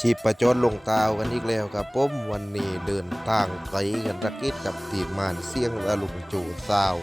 ชีพประจรลงตาวกันอีกแล้วครับผมวันนี้เดินทางไกลกันรักกิจกับทีมงานเสียงอลุงจู่ซาว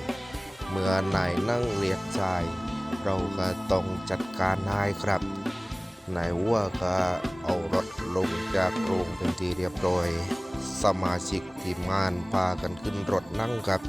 เมื่อนายนั่งเรียกชาย เราก็ต้องจัดการนายครับ นายวัวก็เอารถลงจากโรงเป็นที่เรียบร้อย สมาชิกทีมงานพากันขึ้นรถนั่งครับ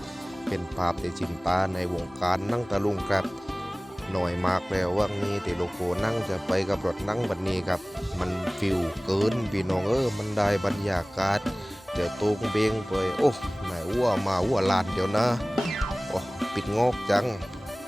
เป็นภาพที่ชินตาในวงการนั่งตะลุงครับ หน่อยมากแล้วว่างี้ที่โลโกนั่งจะไปกับรถนั่งบันนี้ครับ มันฟิวเกินพี่น้องเออมันได้บรรยากาศเดี๋ยวตูงเบงไปโอ้ไหนวัวมาวัวลานเดี๋ยวนะโอ้ปิดงอกจัง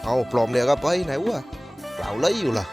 เอาพร้อมแล้วก็ไปไหนวัวเปล่าเลยอยู่ล่ะ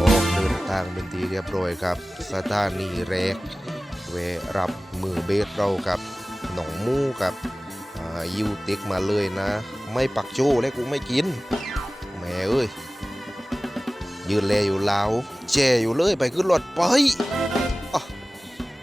ออกเดินทางเป็นทีเรียบร้อยครับ สถานีแรก เวรับมือเบสเรากับหนองมูกับยิวติกมาเลยนะ ไม่ปักโจ้แล้วกูไม่กิน แม่เอ้ยยืนแลอยู่ลาวแจอยู่เลยไปขึ้นรถไปอะ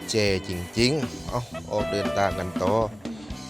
แจจริงๆ เอาออกเดินทางกันต่อ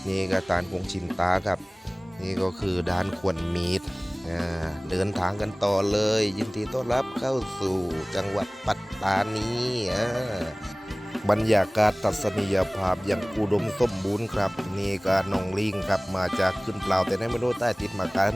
นี่ก็ตานคงชินตาครับ นี่ก็คือด้านควรมีดเดินทางกันต่อเลย ยินดีต้อนรับเข้าสู่จังหวัดปัตตานีอ่า บรรยากาศตัศนียภาพอย่างอุดมสมบูรณ์ครับนี่ก็นองลิงครับมาจากขึ้นเปล่าแต่ในไม่รู้ใต้ติดมากัน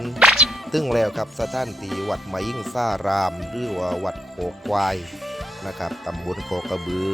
ตึงแล้วครับสถานที่วัดมะยิ่งซ่ารามหรือว่าวัดโคควายนะครับตำบลโคกระบือ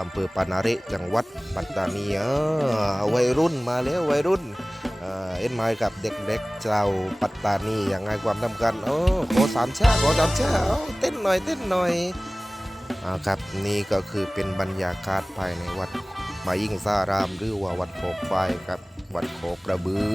อำเภอปานาเระจังหวัดปัตตานีเออวัยรุ่นมาแล้ววัยรุ่นเอ็นไมายกับเด็กๆเจ้าปัตตานีอย่างไงความทำกันโอ้ขอสามชาขอสามชาเอาเต้นหน่อยเต้นหน่อย อาครับนี่ก็คือเป็นบรรยากาศภายในวัดมายิ่งซ่ารามหรือว่าวัดโคควายครับวัดโคกระบือ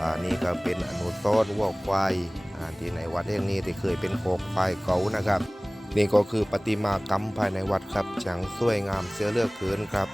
อ่านี่ก็เป็นอนุสรณ์วัวควายอ่าที่ในวัดแห่งนี้ที่เคยเป็นโคกควายเก่านะครับ นี่ก็คือปฏิมากรรมภายในวัดครับช่างสวยงามเสื้อเลือกเขินครับ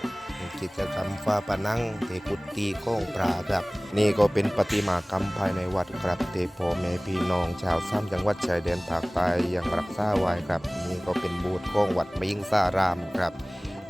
กิจกรรมฟ้าปะนังเทกุตีข้องปลาครับ นี่ก็เป็นประติมากรรมภายในวัดครับเทพ่อแม่พี่น้องชาวซ้ำจังหวัดชายแดนภาคใต้ยังรักษาไว้ครับ นี่ก็เป็นบูธของวัดมยิงสารามครับ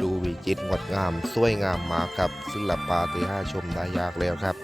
ดูวิจิตรงดงาม สวยงามมากครับศิลปะที่ห้าชมได้ยากแล้วครับ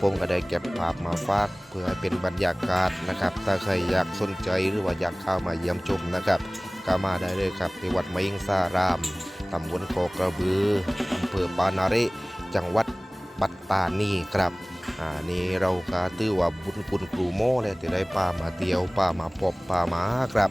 ผมก็ได้เก็บภาพมาฝากเพื่อให้เป็นบรรยากาศนะครับ ถ้าใครอยากสนใจหรือว่าอยากเข้ามาเยี่ยมชมนะครับ ก็มาได้เลยครับที่วัดมะยิงสาราม ตำบลโคกระบืออำเภอปานาเรจังหวัดปัตตานีครับอ่านี่เราก็ตื้อว่าบุญคุณครูโม่เลยที่ได้ปลามาเตียวปลามาปอบปลามาครับ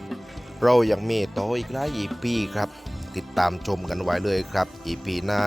เรายังมีต่ออีกหลายอีปีครับ ติดตามชมกันไว้เลยครับ อีพีหน้า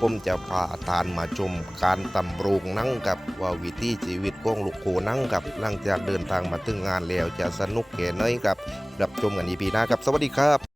ผมจะพาทานมาชมการตำรุงนั่งกับว่าวิถีชีวิตของลูกโคนั่งกับหลังจากเดินทางมาถึงงานแล้วจะสนุกแค่ไหนครับรับชมกันอีพีหน้าครับ สวัสดีครับ